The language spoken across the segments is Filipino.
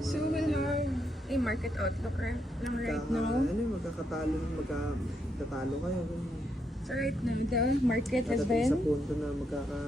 So we'll have a market outlook right, lang right Kaka- now. Ano yung magkakatalo, magkatatalo kayo. ganun. So right now, the market has Dadating sa been... punto na magkaka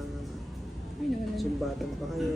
Ay, no, no, no. sumbatan pa kayo.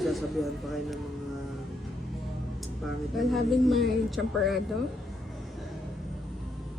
Sasabihan pa kayo ng mga pangit. While having my champorado.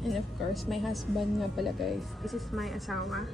And of course, my husband nga pala guys. This is my asawa.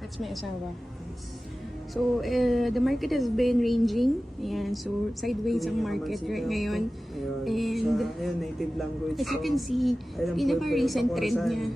That's my asawa. So, uh, the market has been ranging. Ayan, so sideways ang market right ngayon. And- native language As you can see, pinaka-recent trend niya.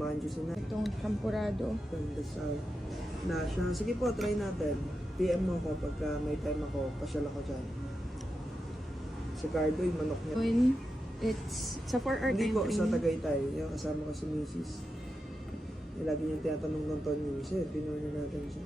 um. Itong champurado. Pandesal. Na siya. Sige po, try natin. PM mo ako pagka may time ako. Pasyal ako dyan. Si Cardo, yung manok niya. Yun, it's sa 4 hour Hindi time po, sa. Tagaytay. Yung kasama ko si Mrs. Lagi niyang tinatanong ng Tony. Sir, pinuha natin siya.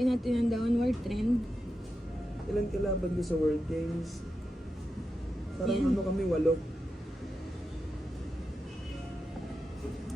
Lagyan natin ang downward trend. Ilan kalaban ko sa World Games? Parang Yan. ano kami, walo.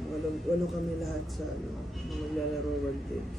Walo, walo kami lahat sa ano, mga naglalaro World Games.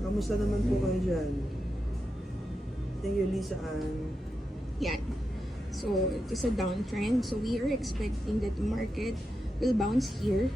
Nakamusta naman po kayo dyan? Thank you, Lisa Ann. Yan. So, it is a downtrend. So, we are expecting that the market will bounce here.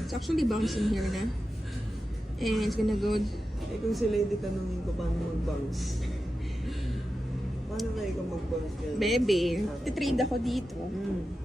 It's actually bouncing here na. And it's gonna go Eh kung si Lady tanongin ko paano mag-bounce. paano ba ikaw mag-bounce yan? Bebe, titrade ako dito. Hmm.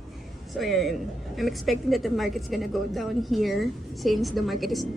So, ayan. I'm expecting that the market's gonna go down here since the market is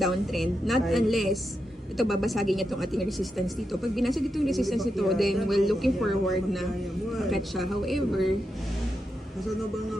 downtrend. Not Ay. unless ito babasagin niya itong ating resistance dito. Pag binasag itong resistance Hindi ito, ba then we're looking forward na eh. akit siya. However,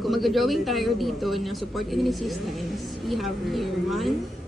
kung mag-drawing tayo dito ng support and resistance, we have here one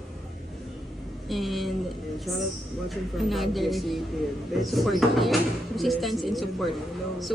and Another support here, resistance and support. So,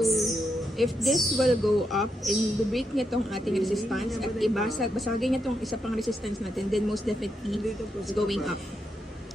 if this will go up and break niya tong ating resistance at ibasag, basagin niya tong isa pang resistance natin, then most definitely it's going up.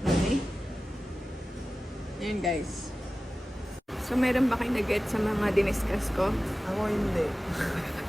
Okay? Ayan guys. So, meron ba kayo nag-get sa mga diniscuss ko? Ako hindi.